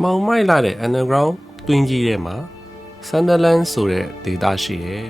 မှောင်မိုက်လာတဲ့ underground တွင်းကြီးထဲမှာ Sunderland ဆိုတဲ့ဒေသရှိတယ်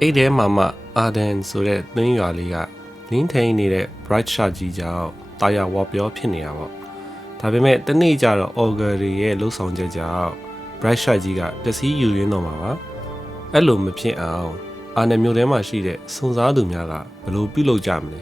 အဲ့ထဲမှာမှ Arden ဆိုတဲ့တွင်းရွာလေးကလင်းထိန်နေတဲ့ bright shot ကြီးကြောင့်တာယာဝါပြောဖြစ်နေတာပေါ့ဒါပေမဲ့တနေ့ကျတော့ Augur တွေရဲ့လှုပ်ဆောင်ချက်ကြောင့် bright shot ကြီးကပျက်စီးယူရင်းတော့မှာပါအဲ့လိုမဖြစ်အောင်အာနယ်မျိုးထဲမှာရှိတဲ့စုံစားသူများကဘယ်လိုပြုလုပ်ကြမလဲ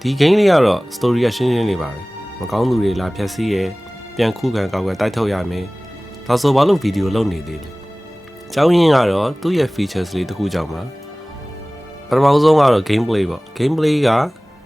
ဒီ game လေးကတော့ story ကရှင်းရှင်းလေးပါပဲမကောင်းသူတွေလာဖျက်ဆီးရယ် ပြန်ခုခံကောက်ွယ်တိုက်ထုတ်ရမယ်ဒါဆိုဘာလို့ဗီဒီယိုလုပ်နေသေးလဲအကြောင်းရင်းကတော့သူ့ရဲ့ features လေးတစ်ခုကြောင့်ပါပထမဆုံးကတော့ gameplay ပေါ့ gameplay က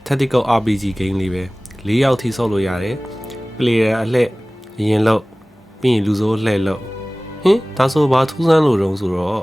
tactical RPG game လေးပဲ၄ယောက်ထိဆော့လို့ရတယ် player အလှည့်အရင်လောက်ပြီးရင်လူစိုးလှည့်လောက်ဟင်ဒါဆိုဘာထူးဆန်းလို့တုံးဆိုတော့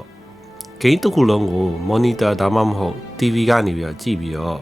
game တစ်ခုလုံးကို monitor ဒါမှမဟုတ် TV ကနေပြီးတော့ကြည့်ပြီးတော့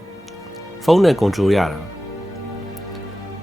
ဖုန်းနဲ့ control ရတာ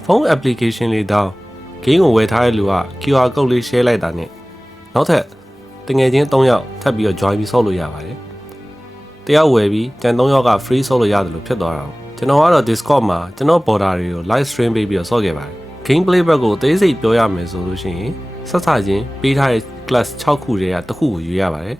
ဖုန်း application လေးတောင်း game ကိုဝယ်ထားတဲ့လူက QR code လေး share လိုက်တာနဲ့နောက်ထပ်တငယ်ချင်း3ယောက်ထပ်ပြီးတော့ join ပြီးဆော့လို့ရပါတယ်တယောက်ဝယ်ပြီးကျန်3ယောက်က free ဆော့လို့ရတယ်လို့ဖြစ်သွားတာပေါ့ကျွန်တော်ကတော့ Discord မှာကျွန်တော် border တွေကို live stream ပေးပြီးတော့ဆော့ခဲ့ပါတယ် gameplay ဘက်ကိုအသေးစိတ်ပြောရမယ်ဆိုလို့ရှိရင်ဆက်ဆချင်းပေးထားတဲ့ class 6ခုတည်းကတစ်ခုကိုယူရပါတယ်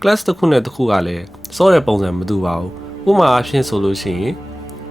class တစ်ခုနဲ့တစ်ခုကလည်းစောတဲ့ပုံစံမတူပါဘူးဥပမာအဖြစ်ဆိုလို့ရှိရင်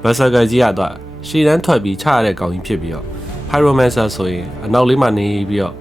berserker ကြီးကတော့ရှေ့တန်းထွက်ပြီးချရတဲ့ကောင်ကြီးဖြစ်ပြီးတော့ pyromancer ဆိုရင်အနောက်လေးမှာနေပြီးတော့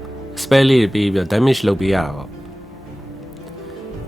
spell လေးတွေပေးပြီးတော့ damage လုပ်ပေးရတာပေါ့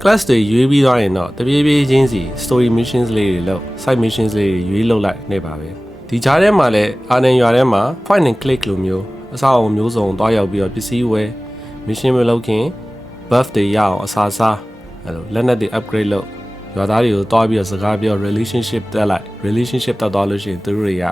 class တွေရွေးပြီးသွားရင်တော့တပြေးပြေးချင်းစီ story missions လေးတွေလုပ် side missions လေးတွေရွေးလုပ်လိုက်နေပါပဲဒီကြားထဲမှာလည်းအာနန်ရွာထဲမှာ point and click လိုမျိုးအဆောက်အအုံမျိုးစုံတွားရောက်ပြီးတော့ပစ္စည်းဝယ် mission မလုပ်ခင် buff တွေရအောင်အစားစားအဲ့လိုလက်နက်တွေ upgrade လုပ်ရွာသားတွေကိုတွားပြီးတော့စကားပြော relationship တက်လိုက် relationship တက်သွားလို့ရှိရင်သူတို့တွေက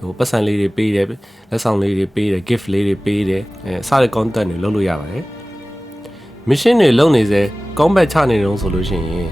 ဟိုပတ်စံလေးတွေပေးတယ်လက်ဆောင်လေးတွေပေးတယ် gift လေးတွေပေးတယ်အဲစတဲ့ content တွေလုပ်လို့ရပါတယ် mission တွေလုပ်နေစေ combat ချနေတုံးဆိုလို့ရှိရင်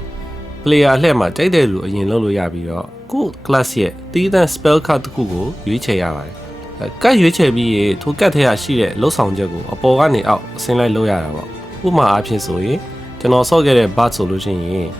player အလှည့်မှာတိုက်တဲ့လူအရင်လုပ်လို့ရပြီးတော့ကိုယ့် class ရဲ့တီးသန့် spell card တစ်ခုကိုရွေးချယ်ရပါတယ်အဲကတ်ရွေးချယ်ပြီးရင်ထိုကတ်ထဲရရှိတဲ့လှုပ်ဆောင်ချက်ကိုအပေါ်ကနေအောက်ဆင်းလိုက်လုပ်ရတာပေါ့ဥပမာအားဖြင့်ဆိုရင်ကျွန်တော်ဆော့ခဲ့တဲ့ bot ဆိုလို့ရှိရင်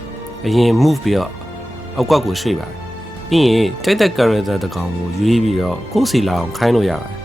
အရင် move ပြီးတော့အောက်ကွက်ကိုရွှေ့ပါတယ် ပြီးရင်တိုက်တဲ့ character တစ်ကောင်ကိုရွေးပြီးတော့ကိုယ့်စီလာအောင်ခိုင်းလို့ရပါတယ်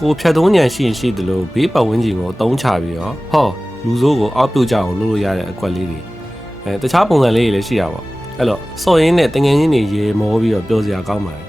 ကိုဖြတ်သုံးညံရှိရင်ရှိတယ်လို့ဘေးပတ်ဝန်းကျင်ကိုအတုံးချပြီးတော့ဟောလူစိုးကိုအောက်ပြုတ်ကြအောင်လုပ်လို့ရတဲ့အကွက်လေးတွေအဲတခြားပုံစံလေးတွေလည်းရှိတာပေါ့အဲ့တော့စော်ရင်းနဲ့တငယ်ချင်းတွေရေမောပြီးတော့ပြောစရာကောင်းပါတယ်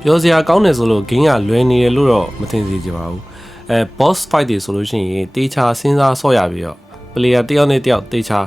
ပြောစရာကောင်းတယ်ဆိုလို့ဂင်းကလွယ်နေတယ်လို့တော့မထင်စေချင်ပါဘူးအဲ boss fight တွေဆိုလို့ရှိရင်တေချာစဉ်းစားဆော့ရပြီးတော့ player တယောက်နဲ့တယောက်တေချာ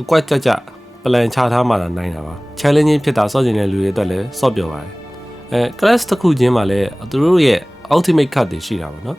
အကွက်ကြကြပလ န်ချထားမှသာနိုင်တာပါ challenging ဖြစ်တာဆော့ကျင်တဲ့လူတွေအတွက်လည်းဆော့ပြောပါတယ်အဲ class တစ်ခုချင်းမှာလည်းသူတို့ရဲ့ ultimate card တွေရှိတာပါနော်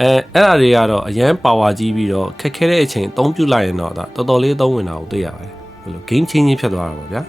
အဲအဲ့ဒါတွေကတော့အရန် power ကြီးပြီးတော့ခက်ခဲတဲ့အချိန်အသုံးပြုလိုက်ရင်တော့ဒါတော်တော်လေးအသုံးဝင်တာကိုသိရပါတယ်ဘယ်လို game changing ဖြစ်သွားတာပေါ့ဗျာ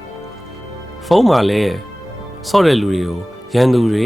ဖုန်းမှာလည်းဆော့တဲ့လူတွေကိုရန်သူတွေ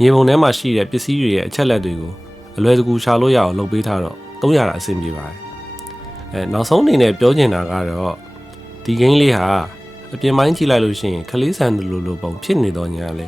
မြေပုံထဲမှာရှိတဲ့ပစ္စည်းတွေရဲ့အချက်လက်တွေကိုအလွယ်တကူရှာလို့ရအောင်လုပ်ပေးထားတော့သုံးရတာအဆင်ပြေပါတယ်အဲနောက်ဆုံးအနေနဲ့ပြောချင်တာကတော့ ဒီ game လေးဟာအပြင်ပိုင်းကြည့်လိုက်လို့ရှိရင်ခလေးဆန်လိုလိုပုံဖြစ်နေတော့ညာလဲ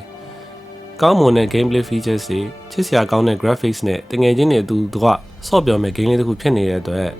ကောင်းမွန်တဲ့ gameplay features တွေချစ်စရာကောင်းတဲ့ graphics နဲ့တငယ်ချင်းတွေအတူတကွဆော့ပြောမဲ့ game လေးတစ်ခုဖြစ်နေတဲ့အတွက်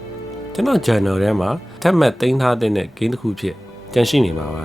ကျွန်တော် channel ထဲမှာထပ်မတ်သိမ်းထားတဲ့ game တစ်ခုဖြစ်ကြန့်ရှိနေမှာပါ